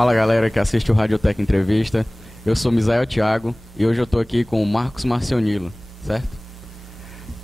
Fala galera que assiste o Radiotech Entrevista. Eu sou Misael Thiago e hoje eu estou aqui com o Marcos Marcionilo, certo?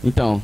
Então,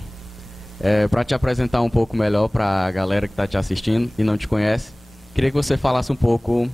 é, para te apresentar um pouco melhor para a galera que está te assistindo e não te conhece, queria que você falasse um pouco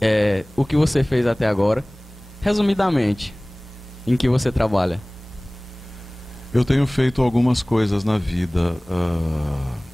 é, o que você fez até agora, resumidamente, em que você trabalha. Eu tenho feito algumas coisas na vida. Uh,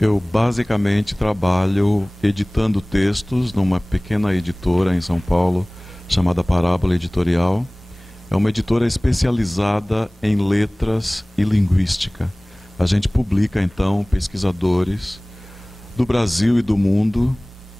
eu basicamente trabalho editando textos numa pequena editora em São Paulo chamada Parábola Editorial. É uma editora especializada em letras e linguística. A gente publica então pesquisadores do Brasil e do mundo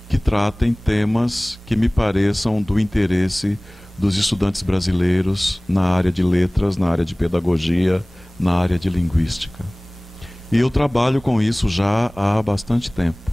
que tratem temas que me pareçam do interesse dos estudantes brasileiros na área de letras, na área de pedagogia, na área de linguística. E eu trabalho com isso já há bastante tempo.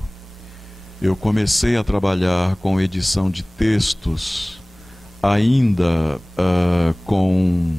Eu comecei a trabalhar com edição de textos ainda uh, com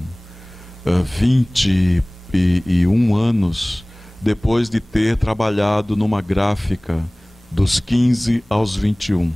uh, 21 anos, depois de ter trabalhado numa gráfica dos 15 aos 21.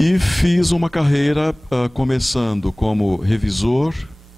E fiz uma carreira uh, começando como revisor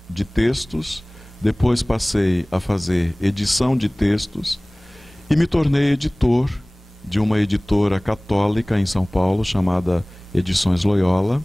de textos, depois passei a fazer edição de textos e me tornei editor de uma editora católica em São Paulo chamada Edições Loyola.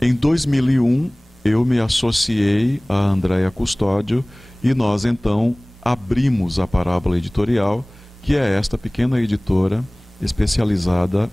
Em 2001, eu me associei a Andréa Custódio e nós então abrimos a Parábola Editorial que é esta pequena editora especializada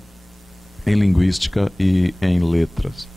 em linguística e em letras.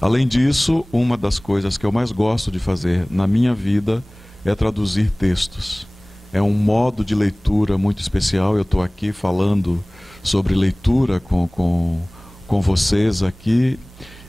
Além disso, uma das coisas que eu mais gosto de fazer na minha vida é traduzir textos. É um modo de leitura muito especial. Eu estou aqui falando sobre leitura com, com, com vocês aqui.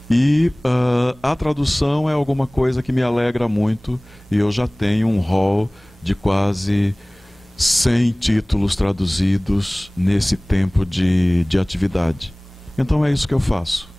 E uh, a tradução é alguma coisa que me alegra muito e eu já tenho um rol de quase 100 títulos traduzidos nesse tempo de, de atividade. Então é isso que eu faço.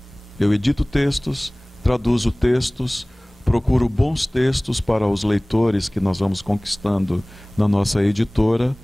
Eu edito textos, traduzo textos, procuro bons textos para os leitores que nós vamos conquistando na nossa editora,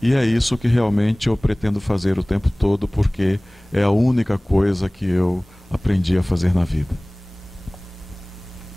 e é isso que realmente eu pretendo fazer o tempo todo, porque é a única coisa que eu aprendi a fazer na vida.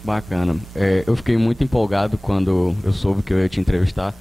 Bacana. É, eu fiquei muito empolgado quando eu soube que eu ia te entrevistar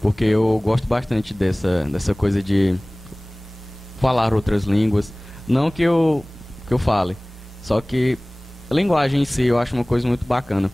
porque eu gosto bastante dessa, dessa coisa de falar outras línguas. Não que eu, que eu fale, só que a linguagem em si eu acho uma coisa muito bacana.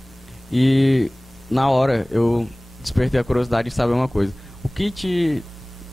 E na hora eu despertei a curiosidade de saber uma coisa. O que te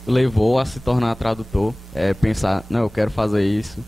levou a se tornar tradutor? É pensar, não, eu quero fazer isso.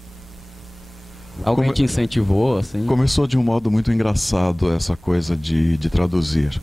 Alguém Come... te incentivou, assim? Começou de um modo muito engraçado essa coisa de, de traduzir.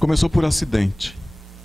Começou por acidente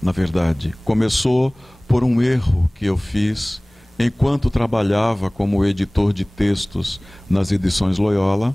na verdade. Começou por um erro que eu fiz enquanto trabalhava como editor de textos nas edições Loyola.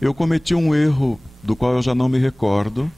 Eu cometi um erro do qual eu já não me recordo.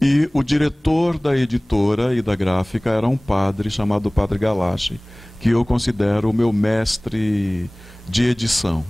E o diretor da editora e da gráfica era um padre chamado Padre Galache, que eu considero o meu mestre de edição.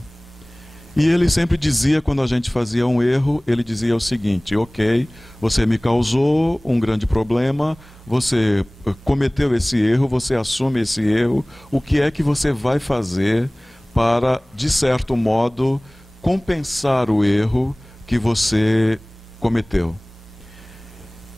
E ele sempre dizia, quando a gente fazia um erro, ele dizia o seguinte: ok, você me causou um grande problema, você eh, cometeu esse erro, você assume esse erro, o que é que você vai fazer para, de certo modo, compensar o erro que você cometeu?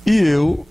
E eu,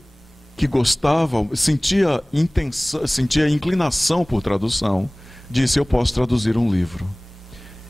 que gostava, sentia, intensa, sentia inclinação por tradução, disse: eu posso traduzir um livro.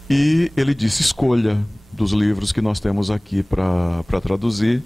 E ele disse: escolha dos livros que nós temos aqui para traduzir.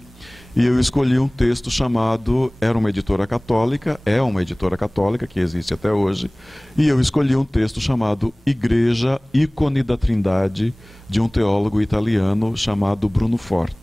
E eu escolhi um texto chamado Era uma editora católica, é uma editora católica que existe até hoje. E eu escolhi um texto chamado Igreja ícone da Trindade, de um teólogo italiano chamado Bruno Forte.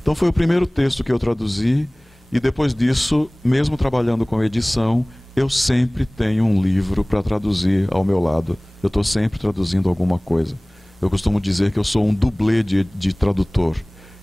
Então foi o primeiro texto que eu traduzi. E depois disso, mesmo trabalhando com edição, eu sempre tenho um livro para traduzir ao meu lado. Eu estou sempre traduzindo alguma coisa. Eu costumo dizer que eu sou um dublê de, de tradutor.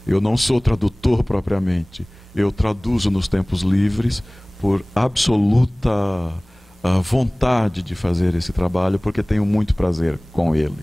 Eu não sou tradutor propriamente. Eu traduzo nos tempos livres por absoluta uh, vontade de fazer esse trabalho, porque tenho muito prazer com ele.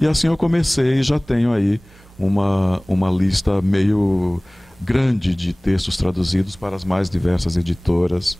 E assim eu comecei e já tenho aí uma, uma lista meio grande de textos traduzidos para as mais diversas editoras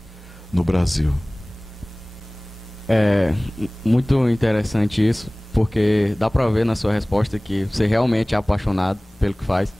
no Brasil. É muito interessante isso, porque dá pra ver na sua resposta que você realmente é apaixonado pelo que faz.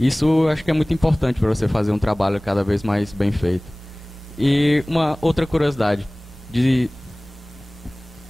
Isso acho que é muito importante para você fazer um trabalho cada vez mais bem feito. E uma outra curiosidade, de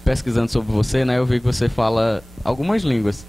pesquisando sobre você, né, eu vi que você fala algumas línguas.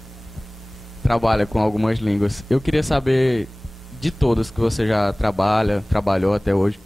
Trabalha com algumas línguas. Eu queria saber de todas que você já trabalha, trabalhou até hoje.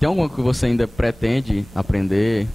Tem alguma que você ainda pretende aprender?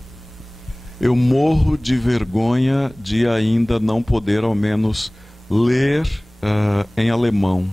Eu morro de vergonha de ainda não poder, ao menos, ler uh, em alemão.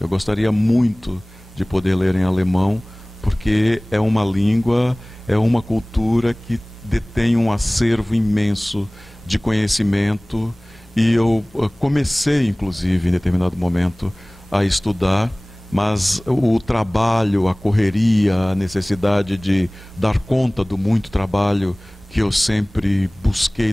Eu gostaria muito de poder ler em alemão, porque é uma língua, é uma cultura que detém um acervo imenso de conhecimento. E eu comecei, inclusive, em determinado momento, a estudar, mas o trabalho, a correria, a necessidade de dar conta do muito trabalho que eu sempre busquei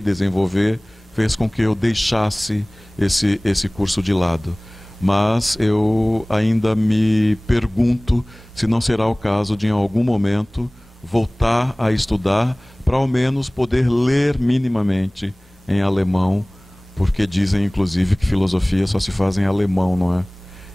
desenvolver, fez com que eu deixasse esse, esse curso de lado mas eu ainda me pergunto se não será o caso de em algum momento voltar a estudar para ao menos poder ler minimamente em alemão, porque dizem inclusive que filosofia só se faz em alemão, não é?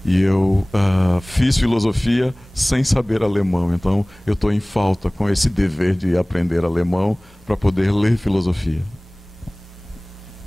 E eu uh, fiz filosofia sem saber alemão, então eu estou em falta com esse dever de aprender alemão para poder ler filosofia.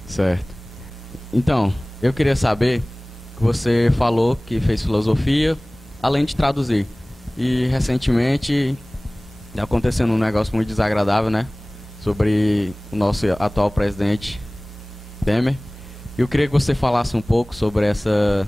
Certo. Então, eu queria saber você falou que fez filosofia, além de traduzir. E recentemente está acontecendo um negócio muito desagradável, né? Sobre o nosso atual presidente Temer. Eu queria que você falasse um pouco sobre essa.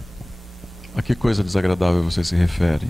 A que coisa desagradável você se refere?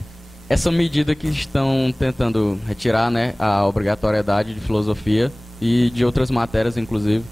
Essa medida que estão tentando retirar, né, a obrigatoriedade de filosofia e de outras matérias, inclusive,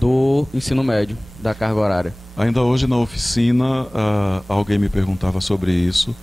do ensino médio, da carga horária. Ainda hoje na oficina, uh, alguém me perguntava sobre isso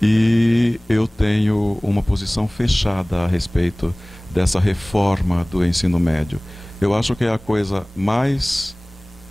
e eu tenho uma posição fechada a respeito dessa reforma do ensino médio. Eu acho que é a coisa mais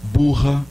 burra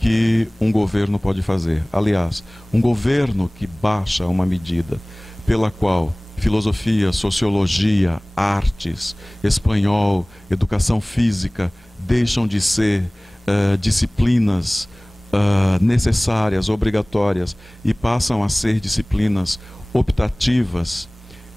que um governo pode fazer. Aliás, um governo que baixa uma medida pela qual filosofia, sociologia, artes, espanhol, educação física deixam de ser uh, disciplinas uh, necessárias, obrigatórias e passam a ser disciplinas optativas,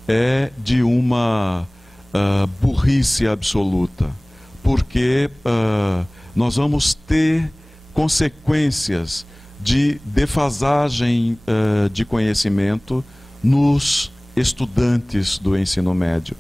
é de uma uh, burrice absoluta, porque nós vamos ter consequências de defasagem de conhecimento nos estudantes do ensino médio.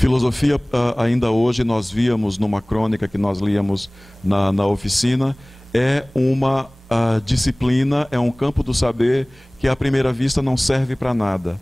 Filosofia, ah, ainda hoje, nós víamos numa crônica que nós líamos na, na oficina, é uma uh, disciplina, é um campo do saber que à primeira vista não serve para nada,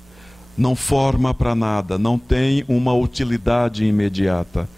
não forma para nada, não tem uma utilidade imediata.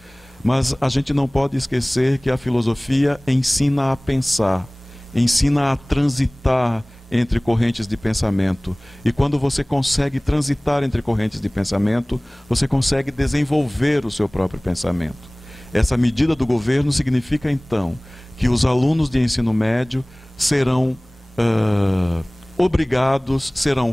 Mas a gente não pode esquecer que a filosofia ensina a pensar, ensina a transitar entre correntes de pensamento. E quando você consegue transitar entre correntes de pensamento, você consegue desenvolver o seu próprio pensamento. Essa medida do governo significa então que os alunos de ensino médio serão uh, obrigados, serão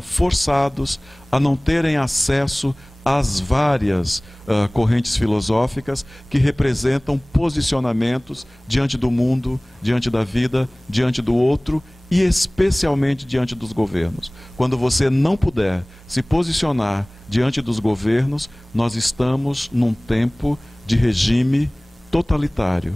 forçados a não terem acesso às várias uh, correntes filosóficas que representam posicionamentos diante do mundo, diante da vida, diante do outro e especialmente diante dos governos. Quando você não puder se posicionar diante dos governos, nós estamos num tempo de regime totalitário.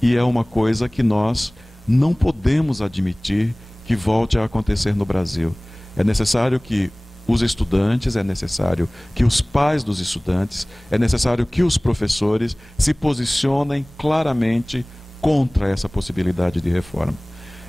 E é uma coisa que nós não podemos admitir que volte a acontecer no Brasil. É necessário que os estudantes, é necessário que os pais dos estudantes, é necessário que os professores se posicionem claramente contra essa possibilidade de reforma.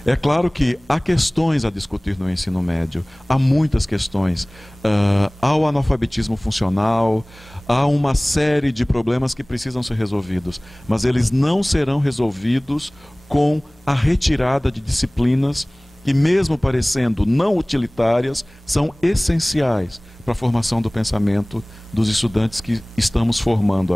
É claro que há questões a discutir no ensino médio, há muitas questões. Uh, há o analfabetismo funcional, há uma série de problemas que precisam ser resolvidos, mas eles não serão resolvidos com a retirada de disciplinas que, mesmo parecendo não utilitárias, são essenciais para a formação do pensamento dos estudantes que estamos formando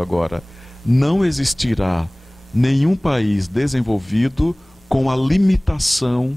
agora. Não existirá nenhum país desenvolvido com a limitação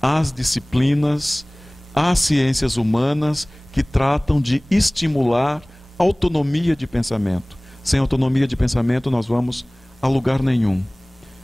às disciplinas, às ciências humanas que tratam de estimular autonomia de pensamento. Sem autonomia de pensamento, nós vamos a lugar nenhum.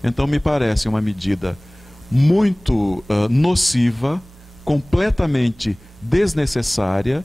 Então, me parece uma medida muito uh, nociva, completamente desnecessária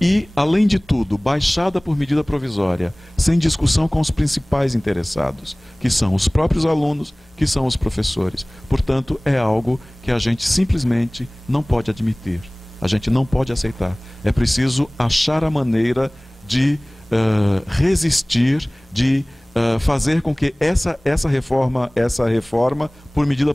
e, além de tudo, baixada por medida provisória, sem discussão com os principais interessados, que são os próprios alunos, que são os professores. Portanto, é algo que a gente simplesmente não pode admitir, a gente não pode aceitar. É preciso achar a maneira de uh, resistir, de uh, fazer com que essa, essa reforma, essa reforma, por medida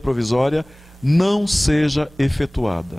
provisória, não seja efetuada.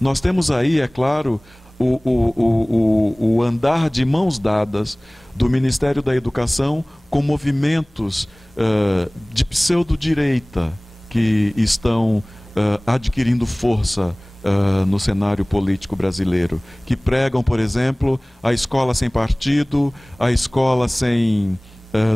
Nós temos aí, é claro, o, o, o, o andar de mãos dadas do Ministério da Educação com movimentos uh, de pseudo-direita que estão uh, adquirindo força uh, no cenário político brasileiro, que pregam, por exemplo, a escola sem partido, a escola sem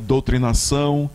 doutrinação,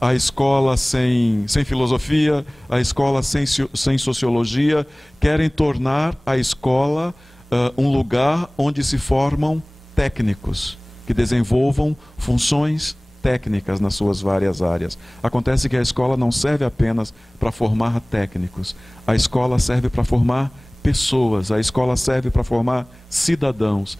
a escola sem, sem filosofia, a escola sem, sem sociologia, querem tornar a escola uh, um lugar onde se formam técnicos que desenvolvam funções técnicas nas suas várias áreas. Acontece que a escola não serve apenas para formar técnicos, a escola serve para formar pessoas, a escola serve para formar cidadãos,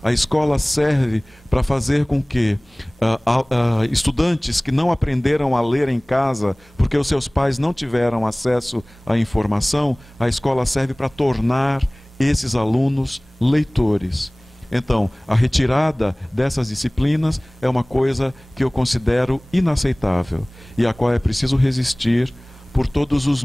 a escola serve para fazer com que uh, uh, estudantes que não aprenderam a ler em casa, porque os seus pais não tiveram acesso à informação, a escola serve para tornar esses alunos leitores. Então, a retirada dessas disciplinas é uma coisa que eu considero inaceitável e a qual é preciso resistir por todos os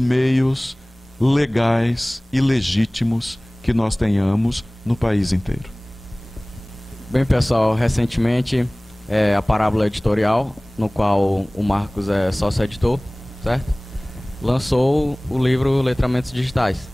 meios legais e legítimos que nós tenhamos no país inteiro. Bem, pessoal, recentemente é, a Parábola Editorial, no qual o Marcos é sócio-editor, certo? Lançou o livro Letramentos Digitais.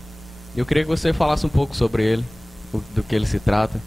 Eu queria que você falasse um pouco sobre ele, do que ele se trata.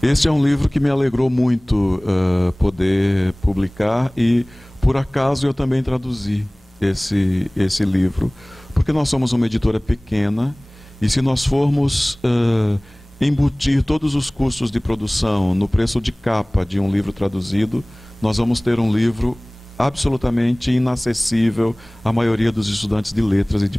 Este é um livro que me alegrou muito uh, poder publicar e, por acaso, eu também traduzi esse, esse livro, porque nós somos uma editora pequena e se nós formos uh, embutir todos os custos de produção no preço de capa de um livro traduzido, nós vamos ter um livro absolutamente inacessível à maioria dos estudantes de letras e de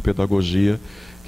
pedagogia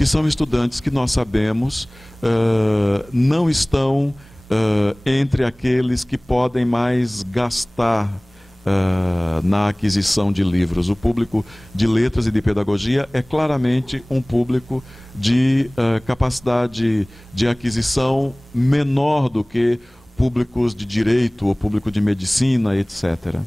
que são estudantes que nós sabemos uh, não estão uh, entre aqueles que podem mais gastar uh, na aquisição de livros. O público de letras e de pedagogia é claramente um público de capacidade de aquisição menor do que públicos de direito ou público de medicina, etc.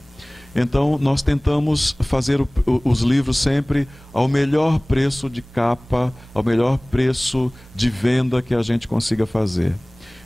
Então, nós tentamos fazer o, os livros sempre ao melhor preço de capa, ao melhor preço de venda que a gente consiga fazer.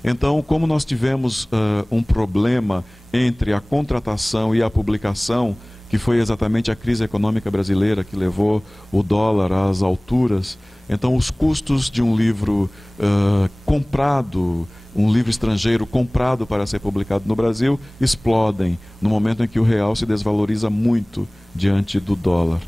Então, como nós tivemos uh, um problema entre a contratação e a publicação, que foi exatamente a crise econômica brasileira que levou o dólar às alturas, então os custos de um livro uh, comprado um livro estrangeiro comprado para ser publicado no Brasil explodem no momento em que o real se desvaloriza muito diante do dólar.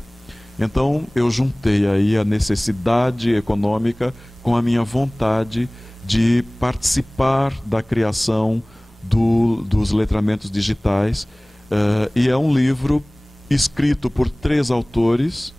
Então eu juntei aí a necessidade econômica com a minha vontade de participar da criação do, dos letramentos digitais. Uh, e é um livro escrito por três autores: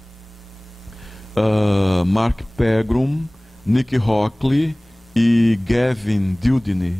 uh, Mark Pegram, Nick Hockley e Gavin Dildine.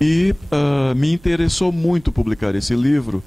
E uh, me interessou muito publicar esse livro,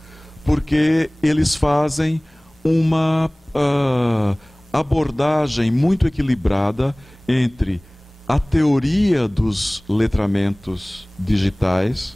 porque eles fazem uma uh, abordagem muito equilibrada entre a teoria dos letramentos digitais,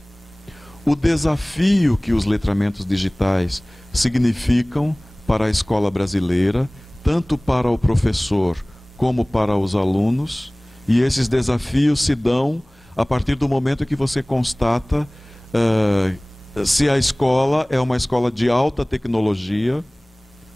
o desafio que os letramentos digitais significam para a escola brasileira, tanto para o professor como para os alunos, e esses desafios se dão a partir do momento que você constata uh, se a escola é uma escola de alta tecnologia,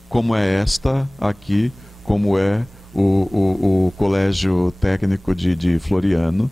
como é esta aqui, como é o, o, o Colégio Técnico de, de Floriano.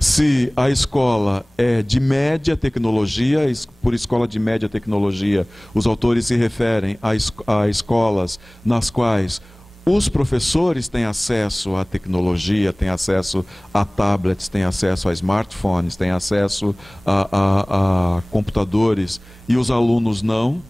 Se a escola é de média tecnologia, por escola de média tecnologia, os autores se referem a, a escolas nas quais os professores têm acesso à tecnologia, têm acesso a tablets, têm acesso a smartphones, têm acesso a, a, a computadores e os alunos não.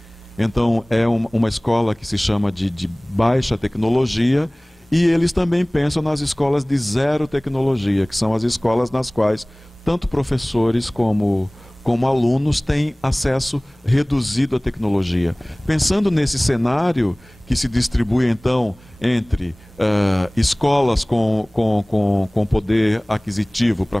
Então, é uma, escola que se chama de, de baixa tecnologia e eles também pensam nas escolas de zero tecnologia, que são as escolas nas quais tanto professores como, como alunos têm acesso reduzido à tecnologia. Pensando nesse cenário que se distribui então entre uh, escolas com, com, com, com poder aquisitivo para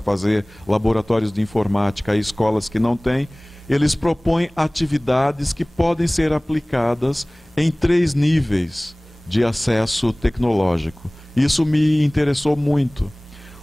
fazer laboratórios de informática e escolas que não têm, eles propõem atividades que podem ser aplicadas em três níveis de acesso tecnológico. Isso me interessou muito.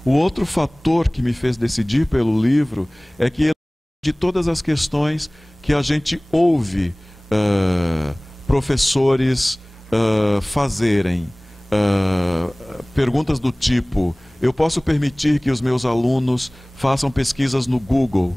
O outro fator que me fez decidir pelo livro é que ele de todas as questões que a gente ouve uh, professores uh, fazerem. Uh, perguntas do tipo: eu posso permitir que os meus alunos façam pesquisas no Google?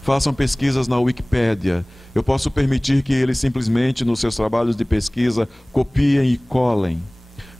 façam pesquisas na Wikipédia. Eu posso permitir que eles simplesmente, nos seus trabalhos de pesquisa, copiem e colem.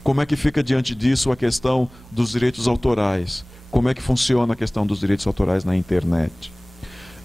Como é que fica diante disso a questão dos direitos autorais? Como é que funciona a questão dos direitos autorais na internet?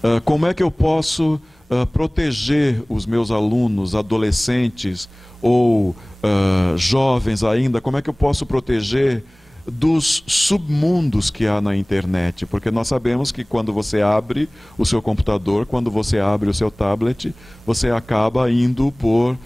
Uh, como é que eu posso uh, proteger os meus alunos, adolescentes ou uh, jovens ainda? Como é que eu posso proteger dos submundos que há na internet, porque nós sabemos que quando você abre o seu computador, quando você abre o seu tablet, você acaba indo por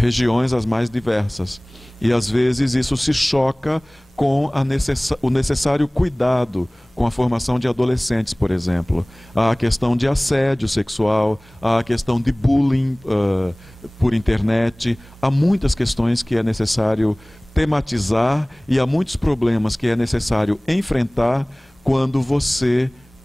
regiões as mais diversas. E às vezes isso se choca com necess o necessário cuidado com a formação de adolescentes, por exemplo. Há a questão de assédio sexual, há a questão de bullying uh, por internet, há muitas questões que é necessário tematizar e há muitos problemas que é necessário enfrentar quando você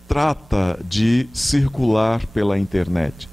trata de circular pela internet.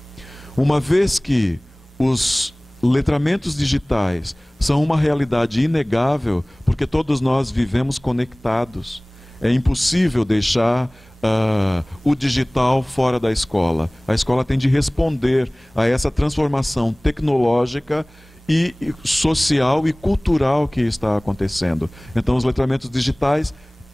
Uma vez que os letramentos digitais são uma realidade inegável, porque todos nós vivemos conectados. É impossível deixar uh, o digital fora da escola. A escola tem de responder a essa transformação tecnológica e social e cultural que está acontecendo. Então, os letramentos digitais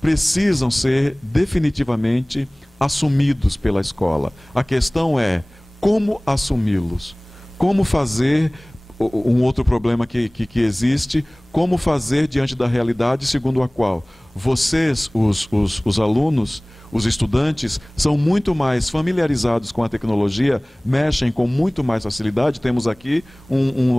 precisam ser definitivamente assumidos pela escola. A questão é como assumi-los, como fazer um outro problema que, que, que, existe, como fazer diante da realidade segundo a qual vocês, os, os, os alunos, os estudantes são muito mais familiarizados com a tecnologia, mexem com muito mais facilidade. Temos aqui um, um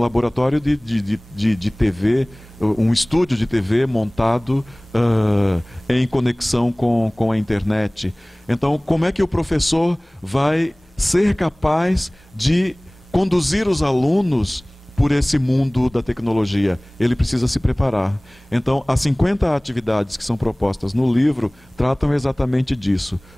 laboratório de, de, de, de, TV, um estúdio de TV montado uh, em conexão com, com a internet. Então, como é que o professor vai ser capaz de conduzir os alunos por esse mundo da tecnologia. Ele precisa se preparar. Então, as 50 atividades que são propostas no livro tratam exatamente disso.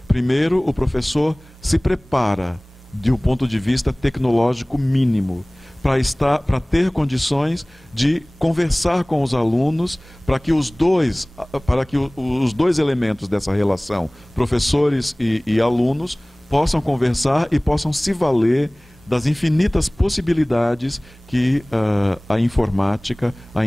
Primeiro, o professor se prepara de um ponto de vista tecnológico mínimo para estar para ter condições de conversar com os alunos para que os dois para que os dois elementos dessa relação professores e, e alunos possam conversar e possam se valer das infinitas possibilidades que uh, a informática, a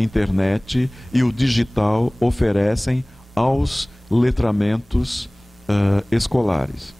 internet e o digital oferecem aos letramentos uh, escolares.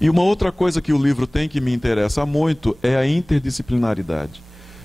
E uma outra coisa que o livro tem que me interessa muito é a interdisciplinaridade.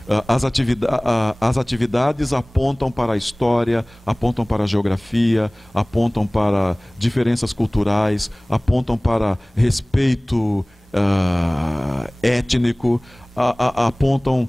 Uh, as, atividade, as atividades apontam para a história, apontam para a geografia, apontam para diferenças culturais, apontam para respeito uh, étnico, apontam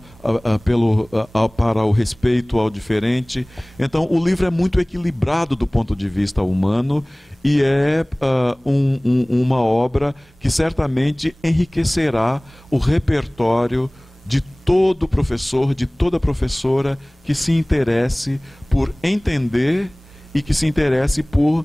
pelo, para o respeito ao diferente. Então, o livro é muito equilibrado do ponto de vista humano e é uh, um, um, uma obra que certamente enriquecerá o repertório de todo professor, de toda professora que se interesse por entender e que se interesse por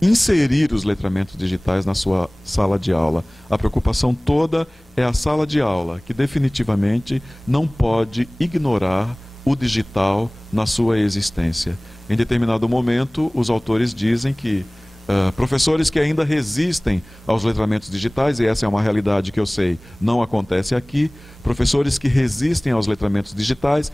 inserir os letramentos digitais na sua sala de aula. A preocupação toda é a sala de aula, que definitivamente não pode ignorar o digital na sua existência. Em determinado momento, os autores dizem que Uh, professores que ainda resistem aos letramentos digitais, e essa é uma realidade que eu sei não acontece aqui. Professores que resistem aos letramentos digitais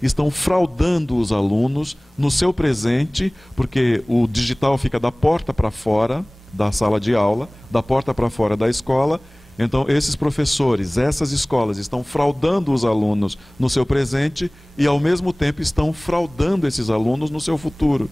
estão fraudando os alunos no seu presente, porque o digital fica da porta para fora da sala de aula, da porta para fora da escola, Então, esses professores, essas escolas estão fraudando os alunos no seu presente e, ao mesmo tempo, estão fraudando esses alunos no seu futuro.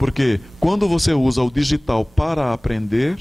Porque quando você usa o digital para aprender,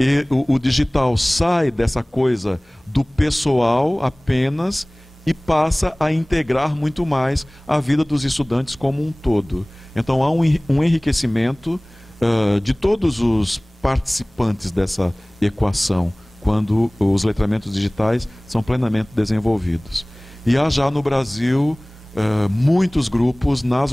e o, o digital sai dessa coisa do pessoal apenas e passa a integrar muito mais a vida dos estudantes como um todo. Então há um, um enriquecimento uh, de todos os participantes dessa equação quando os letramentos digitais são plenamente desenvolvidos. E há já no Brasil uh, muitos grupos nas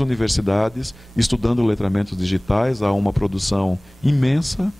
universidades estudando letramentos digitais, há uma produção imensa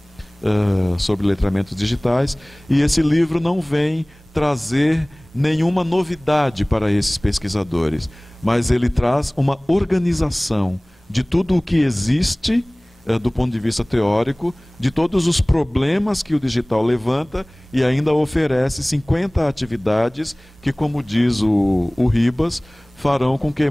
uh, sobre letramentos digitais, e esse livro não vem trazer nenhuma novidade para esses pesquisadores, mas ele traz uma organização de tudo o que existe uh, do ponto de vista teórico, de todos os problemas que o digital levanta e ainda oferece 50 atividades que, como diz o, o Ribas, farão com que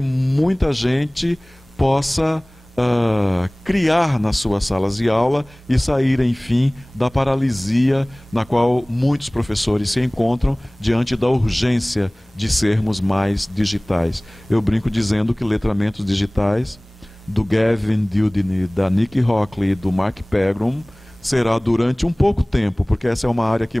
muita gente possa uh, criar nas suas salas de aula e sair, enfim, da paralisia na qual muitos professores se encontram diante da urgência de sermos mais digitais. Eu brinco dizendo que letramentos digitais do Gavin Dildine, da Nick Hockley e do Mark Pegram será durante um pouco tempo, porque essa é uma área que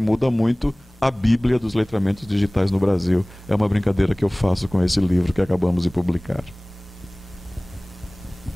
muda muito a Bíblia dos letramentos digitais no Brasil. É uma brincadeira que eu faço com esse livro que acabamos de publicar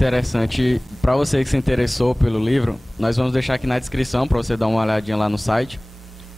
interessante. Para você que se interessou pelo livro, nós vamos deixar aqui na descrição para você dar uma olhadinha lá no site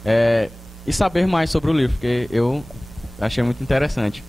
é, e saber mais sobre o livro, porque eu achei muito interessante.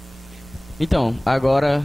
Então, agora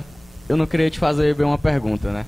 eu não queria te fazer bem uma pergunta, né?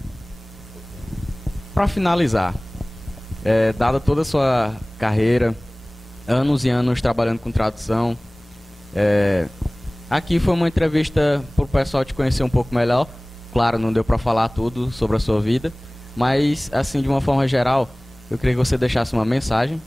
Para finalizar, é, dada toda a sua carreira, anos e anos trabalhando com tradução, é, aqui foi uma entrevista para o pessoal te conhecer um pouco melhor. Claro, não deu para falar tudo sobre a sua vida, mas assim de uma forma geral, eu queria que você deixasse uma mensagem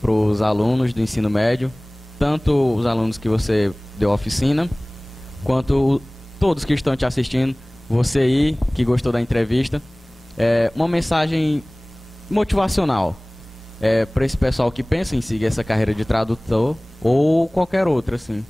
para os alunos do ensino médio, tanto os alunos que você deu oficina, quanto todos que estão te assistindo, você aí que gostou da entrevista, é, uma mensagem motivacional é, para esse pessoal que pensa em seguir essa carreira de tradutor ou qualquer outra, assim.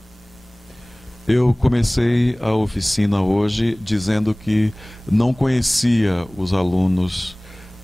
Eu comecei a oficina hoje dizendo que não conhecia os alunos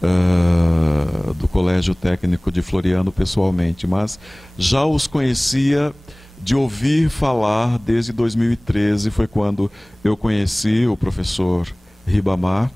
uh, do Colégio Técnico de Floriano pessoalmente, mas já os conhecia de ouvir falar desde 2013, foi quando eu conheci o professor Ribamar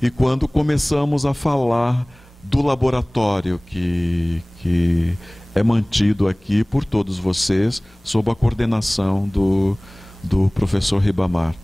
e quando começamos a falar do laboratório que, que é mantido aqui por todos vocês, sob a coordenação do do professor Ribamar.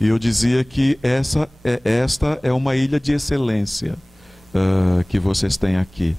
E eu dizia que essa é, esta é uma ilha de excelência uh, que vocês têm aqui.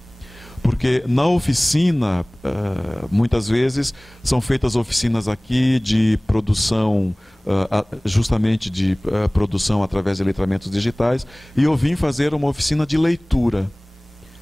Porque na oficina, uh, muitas vezes, são feitas oficinas aqui de produção, uh, justamente de produção através de letramentos digitais, e eu vim fazer uma oficina de leitura.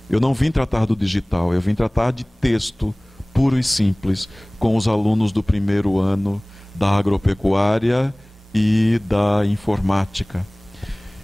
Eu não vim tratar do digital, eu vim tratar de texto puro e simples, com os alunos do primeiro ano da agropecuária e da informática.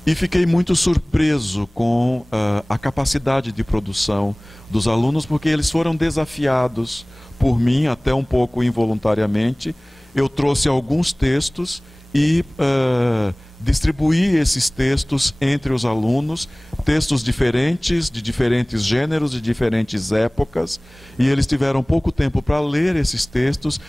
E fiquei muito surpreso com uh, a capacidade de produção dos alunos, porque eles foram desafiados por mim, até um pouco involuntariamente. Eu trouxe alguns textos e uh, distribuir esses textos entre os alunos, textos diferentes, de diferentes gêneros, de diferentes épocas, e eles tiveram pouco tempo para ler esses textos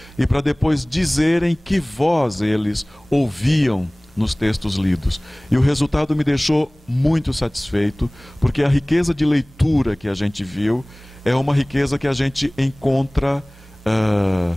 e para depois dizerem que voz eles ouviam nos textos lidos. E o resultado me deixou muito satisfeito, porque a riqueza de leitura que a gente viu é uma riqueza que a gente encontra uh,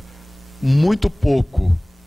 muito pouco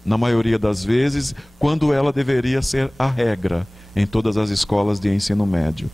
na maioria das vezes, quando ela deveria ser a regra em todas as escolas de ensino médio.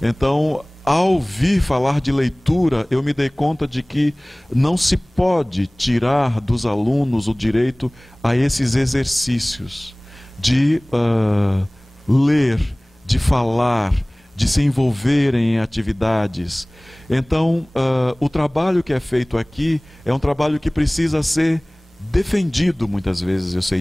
Então, ao ouvir falar de leitura, eu me dei conta de que não se pode tirar dos alunos o direito a esses exercícios de uh, ler, de falar, de se envolverem em atividades. Então, uh, o trabalho que é feito aqui é um trabalho que precisa ser defendido muitas vezes, eu sei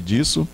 disso,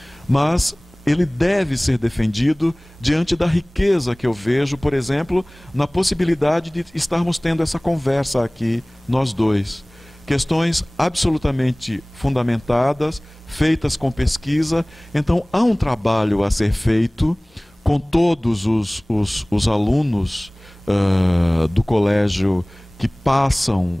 mas ele deve ser defendido diante da riqueza que eu vejo, por exemplo, na possibilidade de estarmos tendo essa conversa aqui, nós dois. questões absolutamente fundamentadas, feitas com pesquisa. Então, há um trabalho a ser feito com todos os, os, os alunos uh, do colégio que passam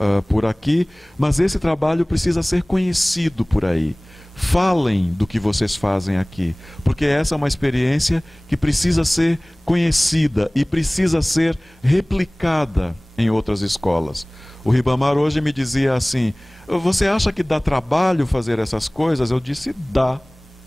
uh, por aqui, mas esse trabalho precisa ser conhecido por aí. Falem do que vocês fazem aqui, porque essa é uma experiência que precisa ser conhecida e precisa ser replicada em outras escolas. O Ribamar hoje me dizia assim: Você acha que dá trabalho fazer essas coisas? Eu disse: Dá.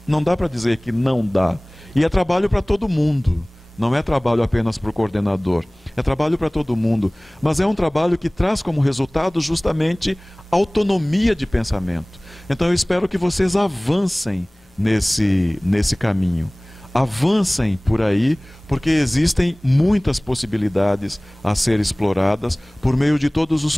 Não dá para dizer que não dá. E é trabalho para todo mundo. Não é trabalho apenas para o coordenador. É trabalho para todo mundo. Mas é um trabalho que traz como resultado justamente autonomia de pensamento. Então eu espero que vocês avancem nesse, nesse caminho. Avancem por aí, porque existem muitas possibilidades a ser exploradas por meio de todos os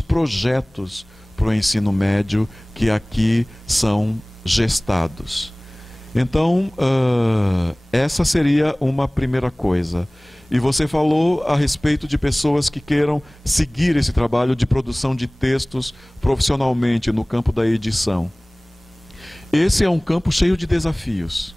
projetos para o ensino médio que aqui são gestados. Então, uh, essa seria uma primeira coisa. E você falou a respeito de pessoas que queiram seguir esse trabalho de produção de textos profissionalmente no campo da edição. Esse é um campo cheio de desafios.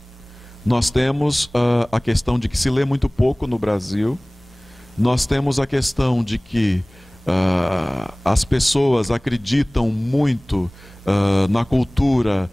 Nós temos uh, a questão de que se lê muito pouco no Brasil, nós temos a questão de que uh, as pessoas acreditam muito uh, na cultura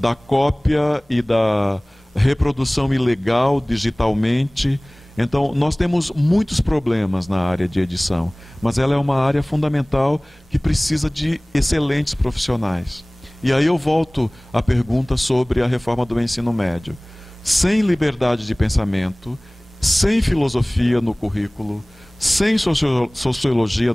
da cópia e da reprodução ilegal digitalmente. Então, nós temos muitos problemas na área de edição, mas ela é uma área fundamental que precisa de excelentes profissionais. E aí eu volto à pergunta sobre a reforma do ensino médio. Sem liberdade de pensamento, sem filosofia no currículo, sem sociologia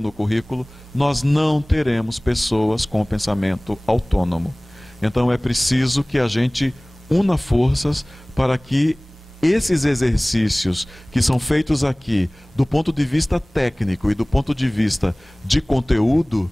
no currículo, nós não teremos pessoas com pensamento autônomo. Então é preciso que a gente una forças para que esses exercícios que são feitos aqui, do ponto de vista técnico e do ponto de vista de conteúdo,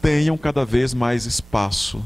tenham cada vez mais espaço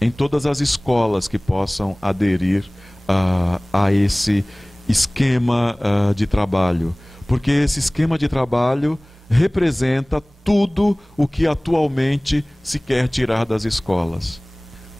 em todas as escolas que possam aderir uh, a esse esquema uh, de trabalho. Porque esse esquema de trabalho representa tudo o que atualmente se quer tirar das escolas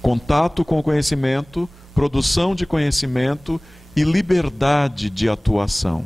contato com o conhecimento, produção de conhecimento e liberdade de atuação.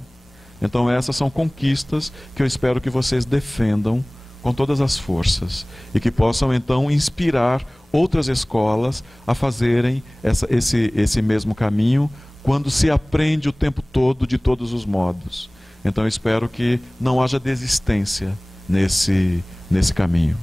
Então, essas são conquistas que eu espero que vocês defendam com todas as forças e que possam então inspirar outras escolas a fazerem essa, esse, esse mesmo caminho quando se aprende o tempo todo de todos os modos. Então, eu espero que não haja desistência nesse, nesse caminho.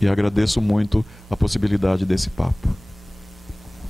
E agradeço muito a possibilidade desse papo.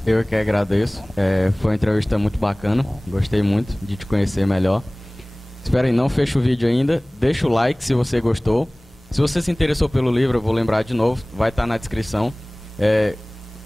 Eu que agradeço. É, foi uma entrevista muito bacana. Gostei muito de te conhecer melhor. Espera aí, não fecha o vídeo ainda. Deixa o like se você gostou. Se você se interessou pelo livro, eu vou lembrar de novo, vai estar na descrição. É,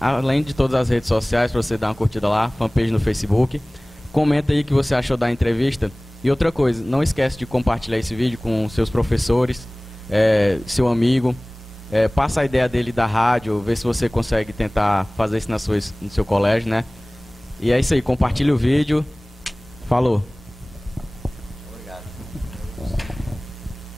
além de todas as redes sociais, para você dar uma curtida lá, fanpage no Facebook. Comenta aí o que você achou da entrevista. E outra coisa, não esquece de compartilhar esse vídeo com seus professores, é, seu amigo, é, passa a ideia dele da rádio, vê se você consegue tentar fazer isso na sua, no seu colégio, né? E é isso aí, compartilha o vídeo. Falou!